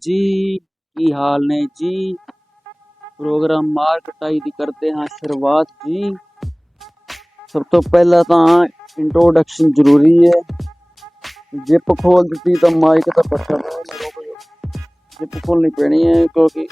ਜੀ, ਕੀ ਹਾਲ ਨੇ ਜੀ? ਪ੍ਰੋਗਰਾਮ ਮਾਰ ਕਟਾਈ ਦੀ ਕਰਦੇ ਹਾਂ ਸ਼ੁਰੂਆਤ ਜੀ। ਸਭ ਤੋਂ ਪਹਿਲਾਂ ਤਾਂ ਇੰਟਰੋਡਕਸ਼ਨ ਜ਼ਰੂਰੀ ਹੈ। ਜਿਪ ਖੋਲ ਦਿੱਤੀ ਤਾਂ ਮਾਈਕ ਤਾਂ ਪੱਕਾ ਜਿਪ ਖੋਲਣੀ ਪੈਣੀ ਹੈ ਕਿਉਂਕਿ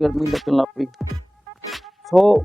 ਗਰਮੀ ਲੱਗਣ ਲੱਗ ਪਈ। ਸੋ,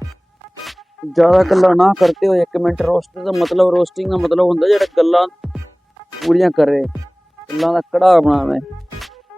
ਜ਼ਿਆਦਾ ਗੱਲਾਂ ਨਾ ਕਰਦੇ ਹੋਏ ਇੱਕ ਮਿੰਟ ਰੋਸਟ ਦਾ ਮਤਲਬ ਰੋਸਟਿੰਗ ਦਾ ਮਤਲਬ ਹੁੰਦਾ ਜਿਹੜਾ ਗੱਲਾਂ ਪੂਰੀਆਂ ਕਰੇ। ਗੱਲਾਂ ਦਾ ਕੜਾਹ ਬਣਾਵੇ।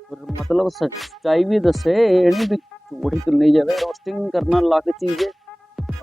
ਮਤਲਬ ਸੱਚਾਈ ਵੀ ਦੱਸੇ, ਇਹ ਵੀ ਝੂਠ ਹੀ ਜਾਵੇ ਰੋਸਟਿੰਗ ਕਰਨਾ ਅਲੱਗ ਚੀਜ਼ ਹੈ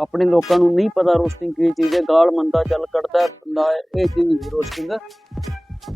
ਆਪਣੇ ਲੋਕਾਂ ਨੂੰ ਨਹੀਂ ਪਤਾ ਰੋਸਟਿੰਗ ਕੀ ਚੀਜ਼ ਹੈ ਗਾਲ ਮੰਦਾ ਚੱਲ ਕੱਢਦਾ ਬੰਦਾ ਇਹ ਚੀਜ਼ ਰੋਸਟਿੰਗ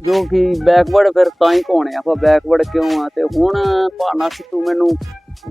ਜੋ ਕਿ ਬੈਕਵਰਡ ਫਿਰ ਤਾਂ ਹੀ ਕੋਣੇ ਆਪਾਂ ਬੈਕਵਰਡ ਕਿਉਂ ਆ? ਤੇ ਹੁਣ ਭਾਨਾ ਸਿੱਧੂ ਮੈਨੂੰ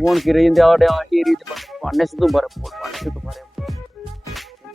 ਹੁਣ ਕਿ ਰਹਿੰਦੇ ਆ ਡਿਆ ਏਰੀ ਤੇ ਭਾਨੇ ਸਿੱਧੂ ਬਾਰੇ ਬੋਲ ਭਾਣੇ ਸਿੱਧੂ ਬਾਰੇ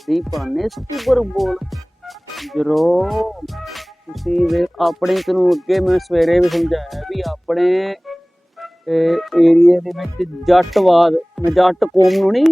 ਦੀ ਭਾਨੇ ਸਿੱਧੂ ਬਰ ਬੋਲ। ਜਰੋ ਤੁਸੀਂ ਵੇ ਆਪਣੇ ਨੂੰ ਅੱਗੇ ਮੈਂ ਸਵੇਰੇ ਵੀ ਸਮਝਾਇਆ ਵੀ ਆਪਣੇ ਏਰੀਆ ਦੇ ਵਿੱਚ ਜੱਟਵਾਦ, ਮੈਂ ਜੱਟ ਕੌਮ ਨੂੰ ਨਹੀਂ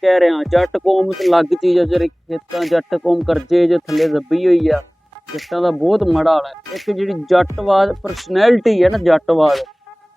ਕਹਿ ਰਿਹਾ, ਜੱਟ ਕੌਮ ਤੇ ਅਲੱਗ ਚੀਜ਼ ਹੈ ਜਿਹੜੇ ਖੇਤਾਂ, ਜੱਟ ਕੌਮ ਕਰਜ਼ੇ ਜੇ ਥੱਲੇ ਦੱਬੀ ਹੋਈ ਆ, ਜੱਟਾਂ ਦਾ ਬਹੁਤ ਮਾੜਾ ਹਾਲ ਹੈ ਇੱਕ ਜਿਹੜੀ ਜੱਟਵਾਦ ਪਰਸਨੈਲਿਟੀ ਹੈ ਨਾ ਜੱਟਵਾਦ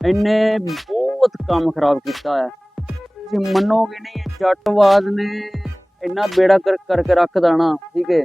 ਇਹਨੇ ਬਹੁਤ ਕੰਮ ਖਰਾਬ ਕੀਤਾ ਹੈ ਤੁਸੀਂ ਮੰਨੋਗੇ ਨਹੀਂ, ਜੱਟਵਾਦ ਨੇ ਇੰਨਾ ਬੇੜਾ ਕਰ, ਕਰਕੇ ਰੱਖ ਦੇਣਾ, ਠੀਕ ਹੈ?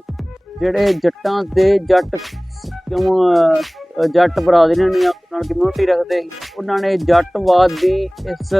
ਜਿਹੜੇ ਜੱਟਾਂ ਦੇ ਜੱਟ ਕਿਉਂ ਜੱਟ ਬਰਾਦਰੀਆਂ ਨੇ ਨਾਲ ਕਮਿਊਨਿਟੀ ਰੱਖਦੇ ਸੀ, ਉਹਨਾਂ ਨੇ ਜੱਟਵਾਦ ਦੀ ਇਸ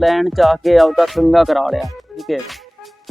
ਲੈਣ ਚ ਆ ਕੇ ਆਪਦਾ ਕੰਗਾ ਕਰਾ ਲਿਆ, ਠੀਕ ਹੈ।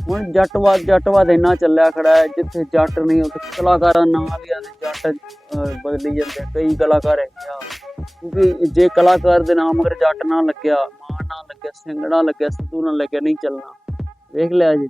ਹੁਣ ਜੱਟਵਾਦ ਜੱਟਵਾਦ ਇੰਨਾ ਚੱਲਿਆ ਖੜਾ ਹੈ, ਜਿੱਥੇ ਜੱਟ ਨਹੀਂ, ਉੱਥੇ ਕਲਾਕਾਰਾਂ ਨਾਂ ਵੀ ਆਦੇ ਜੱਟ ਬਦਲੀ ਜਾਂਦੇ, ਕਈ ਕਲਾਕਾਰ ਹੈਗੇ ਆ। ਕਿਉਂਕਿ ਜੇ ਕਲਾਕਾਰ ਦੇ ਨਾਮ ਅਗਰ ਜੱਟ ਨਾ ਲੱਗਿਆ ਮਾਂ ਨਾ ਲੱਗਿਆ ਸਿੰਘ ਨਾ ਲੱਗਿਆ, ਸਿੱਧੂ ਨਾ ਲੱਗਿਆ, ਨਹੀਂ ਚੱਲਣਾ। ਵੇਖ ਲਿਆ ਜੀ।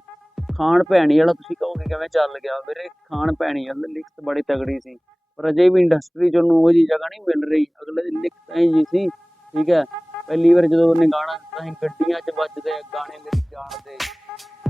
ਖਾਣ ਭੈਣੀ ਵਾਲਾ ਤੁਸੀਂ ਕਹੋਗੇ ਕਿਵੇਂ ਚੱਲ ਗਿਆ। ਵੀਰੇ ਖਾਣ ਭੈਣੀ ਵਾਲਾ ਲਿਖਤ ਬੜੀ ਤਗੜੀ ਸੀ। ਪਰ ਅਜੇ ਵੀ ਇੰਡਸਟਰੀ ਚ ਉਹਨੂੰ ਉਹ ਜੀ ਜਗ੍ਹਾ ਨਹੀਂ ਮਿਲ ਰਹੀ। ਅਗਲੇ ਦੀ ਲਿਖਤ ਐ ਜੀ ਸੀ, ਠੀਕ ਹੈ, ਪਹਿਲੀ ਵਾਰ ਜਦੋਂ ਉਹਨੇ ਗਾਣਾ ਦਿੱਤਾ ਸੀ, ਗੱਡੀਆਂ 'ਚ ਵੱਜਦੇ, ਗਾਣੇ ਮੇਰੀ ਜਾਨ ਦੇ।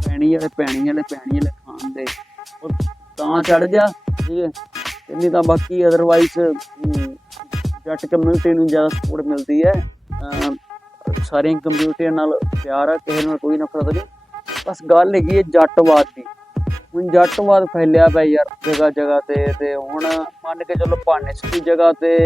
ਭੈਣੀ ਵਾਲੇ ਭੈਣੀ ਵਾਲੇ ਭੈਣੀ ਵਾਲੇ ਖਾਣ ਦੇ। ਉਹ ਤਾਂ ਚੜ ਗਿਆ, ਠੀਕ ਹੈ। ਤੇ ਤਾਂ ਬਾਕੀ ਅਦਰਵਾਈਜ਼ ਜੱਟ ਕਮਿਊਨਿਟੀ ਨੂੰ ਜ਼ਿਆਦਾ ਸਪੋਰਟ ਮਿਲਦੀ ਹੈ। ਅਮ ਸਾਰੀਆਂ ਕਮਿਊਨਿਟੀਆਂ ਨਾਲ ਪਿਆਰ ਆ, ਕਿਸੇ ਨਾਲ ਕੋਈ ਨਫ਼ਰਤ ਨਹੀਂ। ਬਸ ਗੱਲ ਹੈਗੀ ਹੈ ਜੱਟਵਾਦ ਦੀ। ਹੁਣ ਜੱਟਵਾਦ ਫੈਲਿਆ ਪਿਆ ਯਾਰ ਜਗ੍ਹਾ ਜਗ੍ਹਾ ਤੇ ਤੇ ਹੁਣ ਮੰਨ ਕੇ ਚੱਲੋ ਭਾਨੇ ਦੀ ਜਗ੍ਹਾ ਤੇ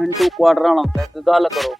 ਮਿੰਟੂ ਕੁਆਟਰਾਂ ਵਾਲਾ ਹੁੰਦਾ ਇੱਕ ਗੱਲ ਕਰੋ।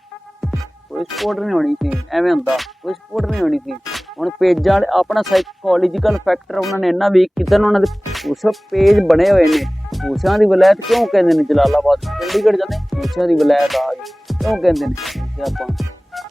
ਕੋਈ ਸਪੋਰਟ ਨਹੀਂ ਹੋਣੀ ਸੀ, ਐਵੇਂ ਹੁੰਦਾ, ਕੋਈ ਸਪੋਰਟ ਨਹੀਂ ਹੋਣੀ ਸੀ। ਹੁਣ ਪੇਜਾਂ ਵਾਲੇ ਆਪਣਾ ਸਾਈਕੋਲੋਜੀਕਲ ਫੈਕਟਰ ਉਹਨਾਂ ਨੇ ਇੰਨਾ ਵੀਕ ਕੀਤਾ ਨਾ ਉਹਨਾਂ ਦੇ ਉਸ ਪੇਜ ਬਣੇ ਹੋਏ ਨੇ। ਪੂਸਿਆਂ ਦੀ ਵਲਾਇਤ ਕਿਉਂ ਕਹਿੰਦੇ ਨੇ ਜਲਾਲਾਬਾਦ? ਚੰਡੀਗੜ੍ਹ ਜਾਂਦੇ ਪੂਸਿਆਂ ਦੀ ਵਲਾਇਤ ਆ ਗਈ। ਕਿਉਂ ਕਹਿੰਦੇ ਨੇ? ਆਪਾਂ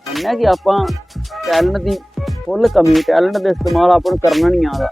ਮੰਨਿਆ ਕਿ ਆਪਾਂ ਟੈਲੈਂਟ ਦੀ ਫੁੱਲ ਕਮੀ ਟੈਲੈਂਟ ਦੇ ਇਸਤੇਮਾਲ ਆਪਾਂ ਨੂੰ ਕਰਨਾ ਨਹੀਂ ਆਦਾ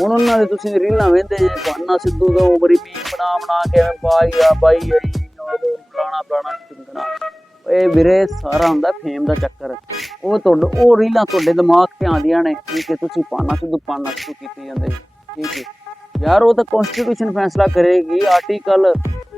ਹੁਣ ਉਹਨਾਂ ਦੇ ਤੁਸੀਂ ਰੀਲਾਂ ਵੇਂਦੇ ਜੇ ਪਾਨਾ ਸਿੱਧੂ ਦਾ ਉਮਰੀ ਵੀ ਬਣਾ ਬਣਾ ਕੇ ਬਾਈ ਆ, ਬਾਈ ਆਈ ਪੁਰਾਣਾ ਪੁਰਾਣਾ ਚੁੰਗਣਾ। ਇਹ ਵੀਰੇ ਸਾਰਾ ਹੁੰਦਾ ਫੇਮ ਦਾ ਚੱਕਰ। ਉਹ ਤੁਹਾਡੇ, ਉਹ ਰੀਲਾਂ ਤੁਹਾਡੇ ਦਿਮਾਗ ਤੇ ਆਉਂਦੀਆਂ ਨੇ ਕਿ ਤੁਸੀਂ ਪਾਨਾ ਸਿੱਧੂ ਪਾਨਾ ਸਿੱਧੂ ਕੀਤੀ ਜਾਂਦੇ। ਠੀਕ ਹੈ। ਯਾਰ ਉਹ ਤਾਂ ਕਨਸਟੀਟਿਊਸ਼ਨ ਫੈਸਲਾ ਕਰੇਗੀ ਆਰਟੀਕਲ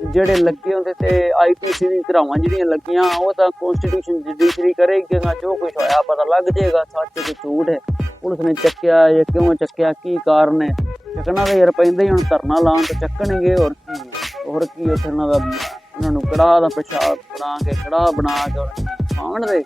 ਜਿਹੜੇ ਲੱਗੇ ਹੁੰਦੇ ਤੇ ਆਈਪੀਸੀ ਦੀ ਧਰਾਵਾਂ ਜਿਹੜੀਆਂ ਲੱਗੀਆਂ, ਉਹ ਤਾਂ ਕਨਸਟੀਟਿਊਸ਼ਨ ਜੁਡੀਸ਼ਰੀ ਕਰੇਗੀ ਕਿ ਜੋ ਕੁਝ ਹੋਇਆ ਪਤਾ ਲੱਗ ਜਾਏਗਾ, ਸੱਚ ਤੇ ਝੂਠ ਹੈ। ਪੁਲਿਸ ਨੇ ਚੱਕਿਆ ਜਾਂ ਕਿਉਂ ਚੱਕਿਆ, ਕੀ ਕਾਰਨ ਹੈ? ਚੱਕਣਾ ਤਾਂ ਯਾਰ ਪੈਂਦਾ ਹੀ ਹੁਣ ਧਰਨਾ ਲਾਉਣ ਤੇ ਚੱਕਣਗੇ, ਹੋਰ ਕੀ ਹੋਰ ਕੀ ਉੱਥੇ ਉਹਨਾਂ ਦਾ ਉਹਨਾਂ ਨੂੰ ਕੜਾਹ ਦਾ ਪਿਸ਼ਾਬ ਬਣਾ ਕੇ, ਕੜਾਹ ਬਣਾ ਕੇ ਖਾਣ ਦੇ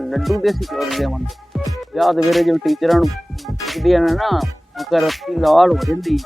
ਲੱਡੂ ਦੇ ਸੀ ਚੋਰ ਦੇ ਮੰਦੇ ਯਾਦ ਵੀਰੇ ਜਿਵੇਂ ਟੀਚਰਾਂ ਨੂੰ ਪੁੱਛਦੀਆਂ ਨੇ ਨਾ ਉਹ ਰੱਤੀ ਲਾਲ ਹੋ ਜਾਂਦੀ।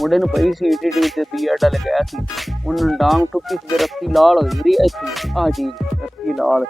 ਮੁੰਡੇ ਨੂੰ ਪਈ ਸੀ ਈਟੀਟੀ ਤੇ ਬੀਐਡ ਲਗਾਇਆ ਸੀ। ਉਹਨਾਂ ਨੂੰ ਡਾਂਗ ਠੁੱਕੀ ਸੀ ਤੇ ਰੱਤੀ ਲਾਲ ਹੋ ਗਈ ਇੱਥੇ ਆ ਚੀਜ਼ ਰੱਤੀ ਲਾਲ।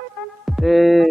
ਤੇ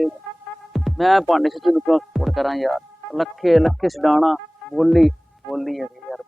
ਮੈਂ ਭਾਂਡੇ ਸਿੱਧੂ ਨੂੰ ਕਿਉਂ ਸਪੋਰਟ ਕਰਾਂ ਯਾਰ? ਲੱਖੇ ਲੱਖੇ ਸਡਾਣਾ ਬੋਲੀ ਬੋਲੀ ਹੈ ਯਾਰ।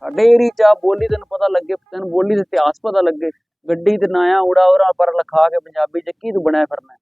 ਸਾਡੇ ਏਰੀ ਚ ਆ, ਬੋਲੀ ਤੈਨੂੰ ਪਤਾ ਲੱਗੇ, ਤੈਨੂੰ ਬੋਲੀ ਦਾ ਇਤਿਹਾਸ ਪਤਾ ਲੱਗੇ। ਗੱਡੀ ਤੇ ਨਾਇਆ ਉੜਾ ਉਰਾ ਪਰ ਲਿਖਾ ਕੇ ਪੰਜਾਬੀ ਚ ਕੀ ਤੂੰ ਬਣਾਇਆ ਫਿਰਨਾ ਹੈ?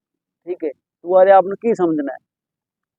ਠੀਕ ਹੈ। ਤੂੰ ਆਰੇ ਆਪ ਨੂੰ ਕੀ ਸਮਝਣਾ ਹੈ?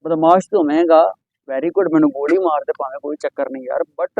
ਬਦਮਾਸ਼ ਤੋਂ ਮਹਿੰਗਾ ਵੈਰੀ ਗੁੱਡ ਮੈਨੂੰ ਗੋਲੀ ਮਾਰ ਦੇ, ਭਾਵੇਂ ਕੋਈ ਚੱਕਰ ਨਹੀਂ ਯਾਰ ਬਟ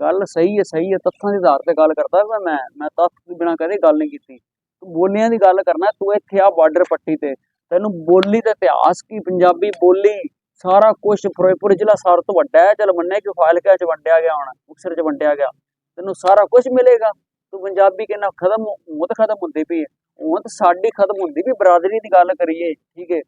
ਗੱਲ ਸਹੀ ਹੈ ਸਹੀ ਹੈ, ਤੱਥਾਂ ਦੇ ਆਧਾਰ ਤੇ ਗੱਲ ਕਰਦਾ ਵਾ ਮੈਂ ਮੈਂ ਤੱਥ ਤੋਂ ਬਿਨਾ ਕਦੇ ਗੱਲ ਨਹੀਂ ਕੀਤੀ। ਤੂੰ ਬੋਲੀਆਂ ਦੀ ਗੱਲ ਕਰਨਾ, ਤੂੰ ਇੱਥੇ ਆ ਬਾਰਡਰ ਪੱਟੀ ਤੇ, ਤੈਨੂੰ ਬੋਲੀ ਦਾ ਇਤਿਹਾਸ ਕੀ, ਪੰਜਾਬੀ ਬੋਲੀ, ਸਾਰਾ ਕੁਝ ਫਿਰੋਜ਼ਪੁਰ ਜ਼ਿਲ੍ਹਾ ਸਾਰ ਤੋਂ ਵੱਡਾ ਹੈ, ਚਲ ਮੰਨੇ ਕਿ ਫਾਇਲਕਾ ਚ ਵੰਡਿਆ ਗਿਆ ਹੁਣ, ਮੁਕਤਸਰ ਚ ਵੰਡਿਆ ਗਿਆ, ਤੈਨੂੰ ਸਾਰਾ ਕੁਝ ਮਿਲੇਗਾ। ਤੂੰ ਪੰਜਾਬੀ ਕਿੰਨਾ ਖਤਮ, ਉਹ ਖਤਮ ਹੁੰਦੀ ਪਈ ਹੈ, ਉਹ ਸਾਡੀ ਖਤਮ ਹੁੰਦੀ ਵੀ ਬਰਾਦਰੀ ਦੀ ਗੱਲ ਕਰੀਏ, ਠੀਕ ਹੈ।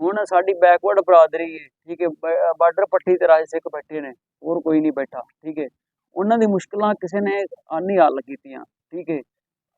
ਹੁਣ ਸਾਡੀ ਬੈਕਵਰਡ ਬਰਾਦਰੀ ਹੈ ਠੀਕ ਹੈ ਬਾਰਡਰ ਪੱਟੀ ਤੇ ਰਾਜ ਸਿੱਖ ਬੈਠੇ ਨੇ, ਹੋਰ ਕੋਈ ਨਹੀਂ ਬੈਠਾ, ਠੀਕ ਹੈ ਉਹਨਾਂ ਦੀ ਮੁਸ਼ਕਲਾਂ ਕਿਸੇ ਨੇ ਨਹੀਂ ਹੱਲ ਕੀਤੀਆਂ, ਠੀਕ ਹੈ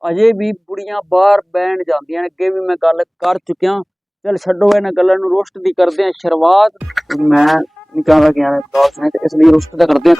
ਅਜੇ ਵੀ ਬੁੜੀਆਂ ਬਾਹਰ ਬੈਣ ਜਾਂਦੀਆਂ ਨੇ, ਅੱਗੇ ਵੀ ਮੈਂ ਗੱਲ ਕਰ ਚੁੱਕਿਆ। ਚਲ ਛੱਡੋ ਇਹਨਾਂ ਗੱਲਾਂ ਨੂੰ, ਰੋਸਟ ਦੀ ਕਰਦੇ ਆ ਸ਼ੁਰੂਆਤ। ਮੈਂ ਨਹੀਂ ਚਾਹੁੰਦਾ ਕਿ ਦੋਸਤ ਨੇ ਇਸ ਲਈ ਰੋਸਟ ਦਾ ਕਰਦੇ ਆ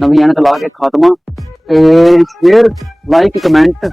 ਨਵੀਂ ਐਨਕ ਲਾ ਕੇ ਖਾਤਮਾ। ਤੇ ਸ਼ੇਅਰ ਲਾਈਕ ਕਮੈਂਟ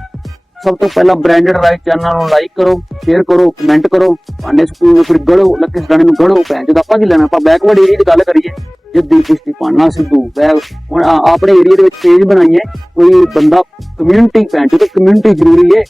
ਸਭ ਤੋਂ ਪਹਿਲਾਂ ਬ੍ਰਾਂਡਡ ਰਾਈਟ ਚੈਨਲ ਨੂੰ ਲਾਈਕ ਕਰੋ ਸ਼ੇਅਰ ਕਰੋ ਕਮੈਂਟ ਕਰੋ ਪਾਂਡੇ ਸਕੂਲ ਨੂੰ ਫਿਰ ਗੜੋ ਲੱਕੇ ਸਦਾਣੇ ਨੂੰ ਗੜੋ ਭੈਣ, ਜਦ ਆਪਾਂ ਕੀ ਲੈਣਾ, ਆਪਾਂ ਬੈਕਵਰਡ ਏਰੀਆ ਦੀ ਗੱਲ ਕਰੀਏ, ਜੱਦੀ ਕੁਸ਼ਤੀ ਪਾਣਾ ਸਿੱਧੂ ਬੈਗ ਹੁਣ ਆਪਣੇ ਏਰੀਆ ਦੇ ਵਿੱਚ ਪੇਜ ਬਣਾਈਏ, ਕੋਈ ਬੰਦਾ ਕਮਿਊਨਿਟੀ ਭੈਣ ਚੋ ਕਮਿਊਨਿਟੀ ਜ਼ਰੂਰੀ ਹੈ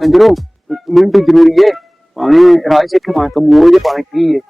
ਕੰਜਰੋ ਕਮਿਊਨਿਟੀ ਜ਼ਰੂਰੀ ਹੈ ਭਾਵੇਂ ਰਾਜ ਸਿੱਖ ਭਾਵੇਂ ਕਮੋਜ ਭਾਵੇਂ ਕੀ ਹੈ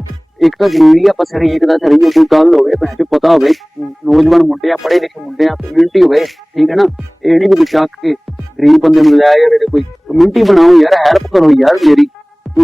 ਇੱਕ ਤਾਂ ਜ਼ਰੂਰੀ ਆ ਆਪਾਂ ਸਰੀਰ ਦਾ, ਸਰੀਰ ਕੋਈ ਗੱਲ ਹੋਵੇ ਭੈਣ ਚੋ ਪਤਾ ਹੋਵੇ, ਨੌਜਵਾਨ ਮੁੰਡੇ ਆ, ਪੜ੍ਹੇ ਲਿਖੇ ਮੁੰਡੇ ਆ ਕਮਿਊਨਿਟੀ ਹੋਵੇ, ਠੀਕ ਹੈ ਨਾ, ਇਹ ਨਹੀਂ ਵੀ ਚੱਕ ਕੇ ਗਰੀਬ ਬੰਦੇ ਨੂੰ ਲੈ ਯਾਰ ਤੇ ਕੋਈ ਕਮਿਊਨਿਟੀ ਬਣਾਓ ਯਾਰ ਹੈਲਪ ਕਰੋ ਯਾਰ ਮੇਰੀ।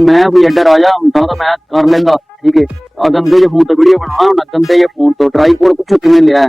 ਮੈਂ ਕੋਈ ਐਡਾ ਰਾਜਾ ਹੁੰਦਾ ਤਾਂ ਮੈਂ ਕਰ ਲੈਂਦਾ, ਠੀਕ ਹੈ। ਆ ਗੰਦੇ ਜਿਹੇ ਫੋਨ ਤੋਂ ਵੀਡੀਓ ਬਣਾਉਣਾ ਹੁਣ ਗੰਦੇ ਜਿਹੇ ਫੋਨ ਤੋਂ ਟ੍ਰਾਈਪੋਡ ਪੁੱਛੋ ਕਿਵੇਂ ਲਿਆ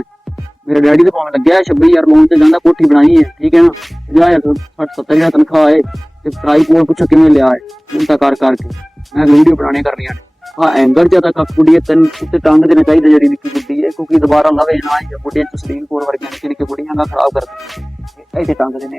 ਮੇਰੇ ਡੈਡੀ ਦੇ ਭਾਵੇਂ ਲੱਗਿਆ 26000 ਲੋਨ ਤੇ ਜਾਂਦਾ, ਕੋਠੀ ਬਣਾਈ ਹੈ, ਠੀਕ ਹੈ ਨਾ। 50000 70000 ਤਨਖਾਹ ਹੈ, ਤੇ ਟ੍ਰਾਈਪੋਡ ਪੁੱਛੋ ਕਿਵੇਂ ਲਿਆ ਹੈ। ਹੁਣ ਤਾਂ ਕਰ ਕਰਕੇ ਮੈਂ ਵੀਡੀਓ ਬਣਾਣੇ ਕਰਨੀਆਂ ਨੇ। ਹਾਂ ਐਂਗਰ ਜ਼ਿਆਦਾ ਕੱਕ ਕੁੜੀ ਹੈ ਤੈਨੂੰ ਉੱਤੇ ਟੰਗ ਦੇਣਾ ਚਾਹੀਦਾ ਜਿਹੜੀ ਨਿੱਕੀ ਗੁੱਡੀ ਹੈ, ਕਿਉਂਕਿ ਦੁਬਾਰਾ ਲਵੇ ਨਾ ਇਹ ਬੁੱਢੀਆਂ ਚ ਸਲੀਨ ਕੋਰ ਵਰਗੀਆਂ ਨਿੱਕੀ ਨਿੱਕੀ ਬੁੱਢੀਆਂ ਦਾ ਖਰਾਬ ਕਰਦੀ ਇੱਥੇ ਟੰਗ ਦੇਣੇ